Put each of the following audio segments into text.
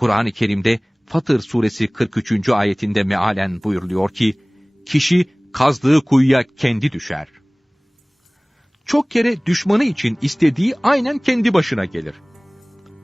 Kur'an-ı Kerim'de Fatır suresi 43. ayetinde mealen buyuruluyor ki, kişi kazdığı kuyuya kendi düşer. Çok kere düşmanı için istediği aynen kendi başına gelir.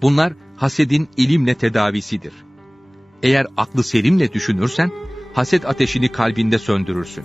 Bunlar hasedin ilimle tedavisidir. Eğer aklı selimle düşünürsen, haset ateşini kalbinde söndürürsün.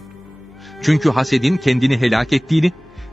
Çünkü hasedin kendini helak ettiğini,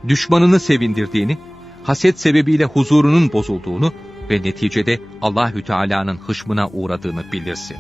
düşmanını sevindirdiğini, haset sebebiyle huzurunun bozulduğunu ve neticede Allahü Teala'nın hışmına uğradığını bilirsin.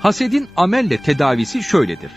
Hasedin amelle tedavisi şöyledir.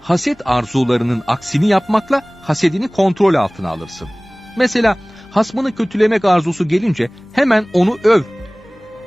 Haset arzularının aksini yapmakla hasedini kontrol altına alırsın. Mesela hasmını kötülemek arzusu gelince hemen onu öv.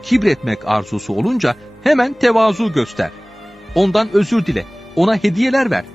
Kibretmek arzusu olunca hemen tevazu göster. Ondan özür dile, ona hediyeler ver.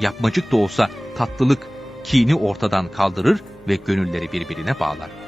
Yapmacık da olsa tatlılık kini ortadan kaldırır ve gönülleri birbirine bağlar.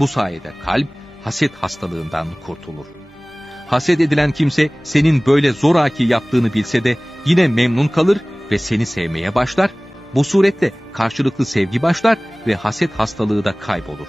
Bu sayede kalp haset hastalığından kurtulur. Haset edilen kimse senin böyle zoraki yaptığını bilse de yine memnun kalır ve seni sevmeye başlar. Bu surette karşılıklı sevgi başlar ve haset hastalığı da kaybolur.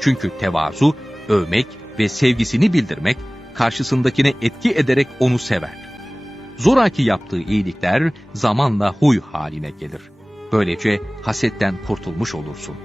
Çünkü tevazu, övmek ve sevgisini bildirmek karşısındakine etki ederek onu sever. Zoraki yaptığı iyilikler zamanla huy haline gelir. Böylece hasetten kurtulmuş olursun.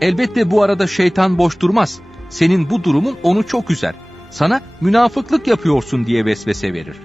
Elbette bu arada şeytan boş durmaz. Senin bu durumun onu çok üzer. Sana münafıklık yapıyorsun diye vesvese verir.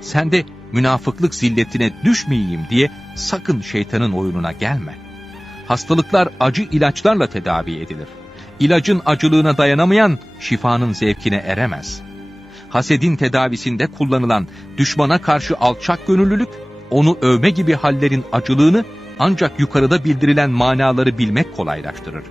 Sen de münafıklık zilletine düşmeyeyim diye sakın şeytanın oyununa gelme. Hastalıklar acı ilaçlarla tedavi edilir. İlacın acılığına dayanamayan şifanın zevkine eremez. Hasedin tedavisinde kullanılan düşmana karşı alçak gönüllülük, onu övme gibi hallerin acılığını ancak yukarıda bildirilen manaları bilmek kolaylaştırır.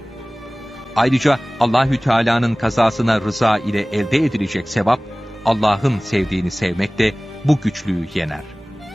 Ayrıca Allahü Teala'nın kazasına rıza ile elde edilecek sevap, Allah'ın sevdiğini sevmek de bu güçlüğü yener.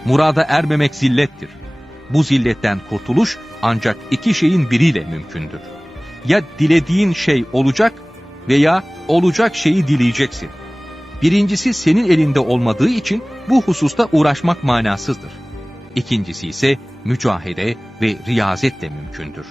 Murada ermemek zillettir. Bu zilletten kurtuluş ancak iki şeyin biriyle mümkündür. Ya dilediğin şey olacak veya olacak şeyi dileyeceksin. Birincisi senin elinde olmadığı için bu hususta uğraşmak manasızdır. İkincisi ise mücahede ve riyazetle mümkündür.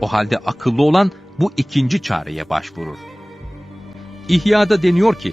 O halde akıllı olan bu ikinci çareye başvurur. İhya'da deniyor ki,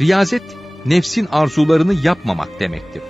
riyazet nefsin arzularını yapmamak demektir.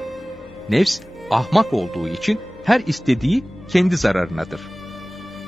Nefs ahmak olduğu için her istediği kendi zararınadır.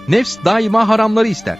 Nefs daima haramları ister.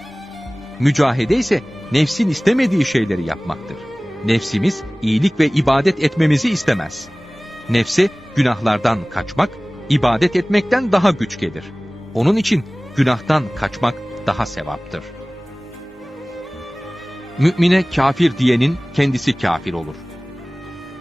Mücahede ise nefsin istemediği şeyleri yapmaktır. Nefsimiz iyilik ve ibadet etmemizi istemez. Nefse günahlardan kaçmak, ibadet etmekten daha güç gelir. Onun için günahtan kaçmak daha sevaptır. Mümine kafir diyenin kendisi kafir olur.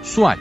Sual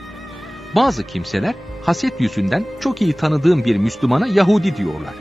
Bazı kimseler haset yüzünden çok iyi tanıdığım bir Müslümana Yahudi diyorlar.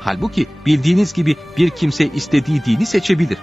Halbuki bildiğiniz gibi bir kimse istediği dini seçebilir.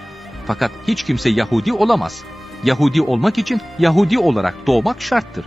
Fakat hiç kimse Yahudi olamaz. Yahudi olmak için Yahudi olarak doğmak şarttır.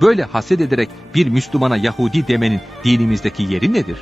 Böyle haset ederek bir Müslümana Yahudi demenin dinimizdeki yeri nedir?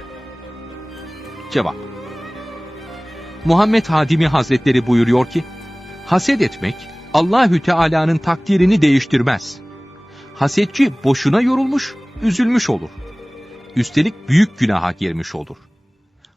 Cevap Muhammed Hadimi Hazretleri buyuruyor ki, haset etmek Allahü Teala'nın takdirini değiştirmez. Hasetçi boşuna yorulmuş, üzülmüş olur. Üstelik büyük günaha girmiş olur.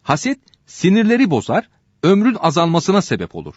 Haset sinirleri bozar, ömrün azalmasına sebep olur.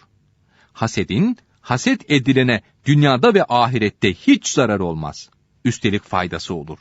Hasedin, haset edilene dünyada ve ahirette hiç zarar olmaz. Üstelik faydası olur.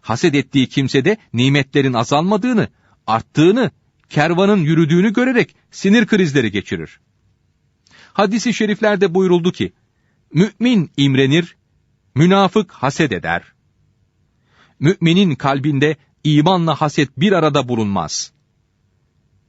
Haset ettiği kimsede nimetlerin azalmadığını, arttığını, kervanın yürüdüğünü görerek sinir krizleri geçirir. Hadisi şeriflerde buyuruldu ki, Mümin imrenir, münafık haset eder. Müminin kalbinde imanla haset bir arada bulunmaz.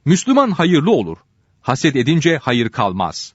Müslüman hayırlı olur, haset edince hayır kalmaz.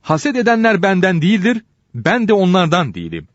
Haset edenler benden değildir, ben de onlardan değilim.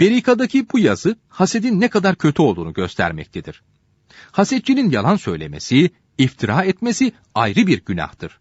Berika'daki bu yazı hasedin ne kadar kötü olduğunu göstermektedir. Hasetçinin yalan söylemesi, iftira etmesi ayrı bir günahtır.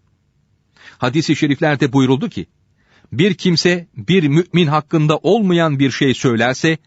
Hadis-i şeriflerde buyuruldu ki, bir kimse bir mümin hakkında olmayan bir şey söylerse,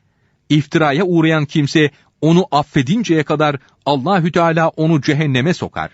iftiraya uğrayan kimse onu affedinceye kadar Allahü Teala onu cehenneme sokar.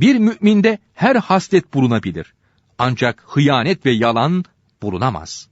Bir müminde her haslet bulunabilir. Ancak hıyanet ve yalan bulunamaz.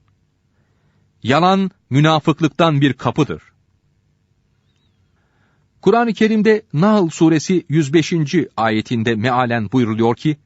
Yalan münafıklıktan bir kapıdır. Kur'an-ı Kerim'de Nahl suresi 105. ayetinde mealen buyruluyor ki,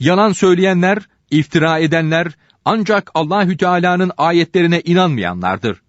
Yalan söyleyenler İftira edenler ancak Allahü Teala'nın ayetlerine inanmayanlardır.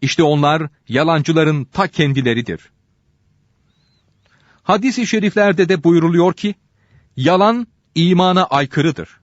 İşte onlar yalancıların ta kendileridir. Hadis-i şeriflerde de buyuruluyor ki, yalan imana aykırıdır.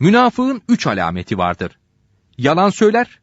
Münafığın üç alameti vardır. Yalan söyler,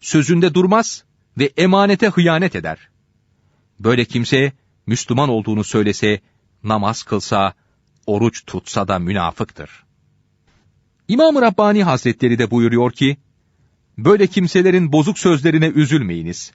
sözünde durmaz ve emanete hıyanet eder. Böyle kimse Müslüman olduğunu söylese, namaz kılsa, oruç tutsa da münafıktır. İmam-ı Rabbani Hazretleri de buyuruyor ki, böyle kimselerin bozuk sözlerine üzülmeyiniz.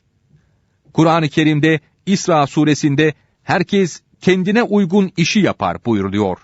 Kur'an-ı Kerim'de İsra suresinde herkes kendine uygun işi yapar buyuruluyor.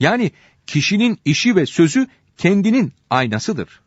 Yani kişinin işi ve sözü kendinin aynasıdır.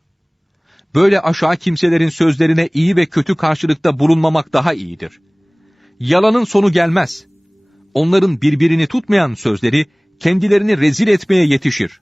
Böyle aşağı kimselerin sözlerine iyi ve kötü karşılıkta bulunmamak daha iyidir. Yalanın sonu gelmez. Onların birbirini tutmayan sözleri kendilerini rezil etmeye yetişir.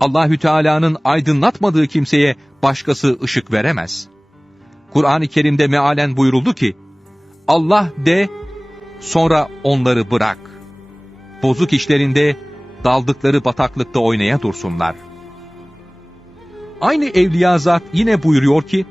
Allahü Teala'nın aydınlatmadığı kimseye başkası ışık veremez. Kur'an-ı Kerim'de mealen buyuruldu ki, Allah de, sonra onları bırak. Bozuk işlerinde, daldıkları bataklıkta oynaya dursunlar. Aynı Evliya Zat yine buyuruyor ki,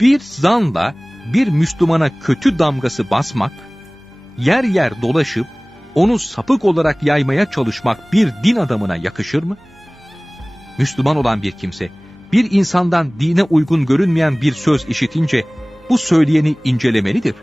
bir zanla bir Müslümana kötü damgası basmak, yer yer dolaşıp, onu sapık olarak yaymaya çalışmak bir din adamına yakışır mı? Müslüman olan bir kimse, bir insandan dine uygun görünmeyen bir söz işitince, bu söyleyeni incelemelidir.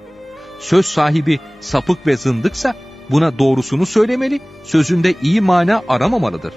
Söz sahibi sapık ve zındıksa, buna doğrusunu söylemeli, sözünde iyi mana aramamalıdır.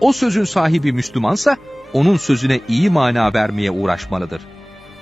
O sözün sahibi Müslümansa, onun sözüne iyi mana vermeye uğraşmalıdır.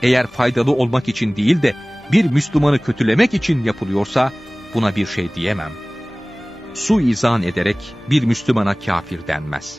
Eğer faydalı olmak için değil de, bir Müslümanı kötülemek için yapılıyorsa, buna bir şey diyemem. Su izan ederek bir Müslümana kafir denmez.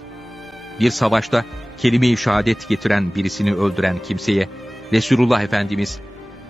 Bir savaşta kelime-i şehadet getiren birisini öldüren kimseye Resulullah Efendimiz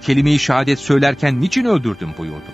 kelime-i şehadet söylerken niçin öldürdün buyurdu.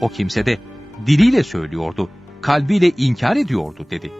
O kimse de diliyle söylüyordu, kalbiyle inkar ediyordu dedi.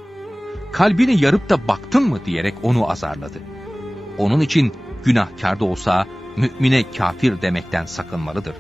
Kalbini yarıp da baktın mı diyerek onu azarladı. Onun için günahkar da olsa mümine kafir demekten sakınmalıdır.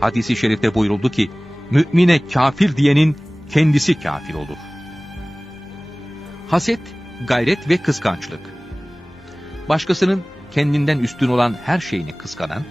Hadis-i şerifte buyuruldu ki, mümine kafir diyenin kendisi kafir olur. Haset, gayret ve kıskançlık. Başkasının kendinden üstün olan her şeyini kıskanan,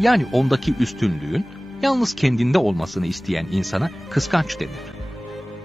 yani ondaki üstünlüğün yalnız kendinde olmasını isteyen insana kıskanç denir.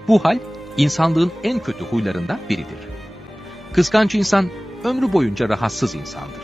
Bu hal insanlığın en kötü huylarından biridir. Kıskanç insan ömrü boyunca rahatsız insandır.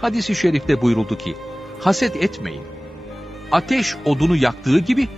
Hadis-i şerifte buyuruldu ki, haset etmeyin. Ateş odunu yaktığı gibi,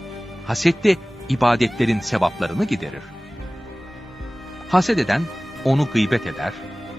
haset de ibadetlerin sevaplarını giderir. Haset eden onu gıybet eder,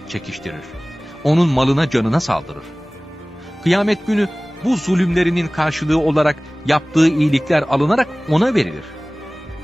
çekiştirir. Onun malına canına saldırır. Kıyamet günü bu zulümlerinin karşılığı olarak yaptığı iyilikler alınarak ona verilir.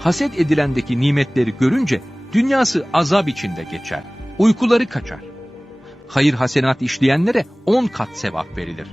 Haset edilendeki nimetleri görünce dünyası azap içinde geçer, uykuları kaçar. Hayır hasenat işleyenlere on kat sevap verilir.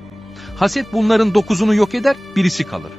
Haset bunların dokuzunu yok eder, birisi kalır.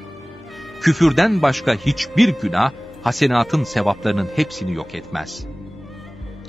Küfürden başka hiçbir günah hasenatın sevaplarının hepsini yok etmez.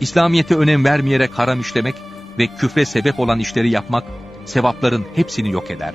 İslamiyete önem vermeyerek haram işlemek ve küfre sebep olan işleri yapmak sevapların hepsini yok eder.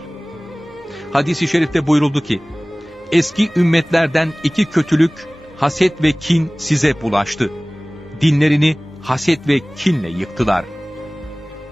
Hadis-i şerifte buyuruldu ki, eski ümmetlerden iki kötülük, haset ve kin size bulaştı. Dinlerini haset ve kinle yıktılar.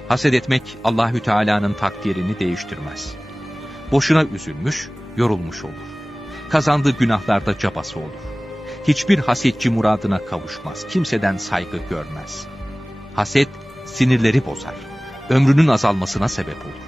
Haset etmek Allahü Teala'nın takdirini değiştirmez. Boşuna üzülmüş, yorulmuş olur. Kazandığı günahlarda cabası olur. Hiçbir hasetçi muradına kavuşmaz, kimseden saygı görmez. Haset sinirleri bozar, ömrünün azalmasına sebep olur.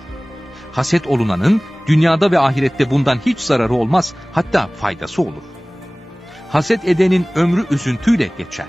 Haset olunanın dünyada ve ahirette bundan hiç zararı olmaz, hatta faydası olur. Haset edenin ömrü üzüntüyle geçer.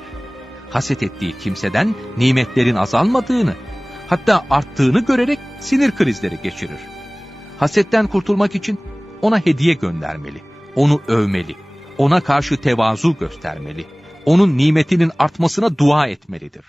Haset ettiği kimseden nimetlerin azalmadığını, hatta arttığını görerek sinir krizleri geçirir. Hasetten kurtulmak için ona hediye göndermeli, onu övmeli, ona karşı tevazu göstermeli, onun nimetinin artmasına dua etmelidir.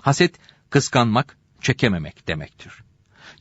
Haset, kıskanmak, çekememek demektir.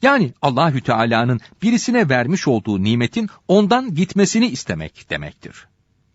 Yani Allahü Teala'nın birisine vermiş olduğu nimetin ondan gitmesini istemek demektir.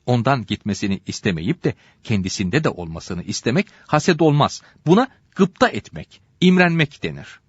Ondan gitmesini istemeyip de kendisinde de olmasını istemek haset olmaz. Buna gıpta etmek, imrenmek denir.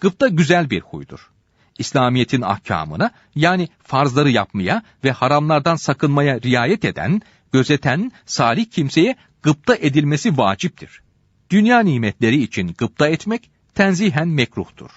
Gıpta güzel bir huydur. İslamiyet'in ahkamına yani farzları yapmaya ve haramlardan sakınmaya riayet eden, gözeten, salih kimseye gıpta edilmesi vaciptir. Dünya nimetleri için gıpta etmek tenzihen mekruhtur.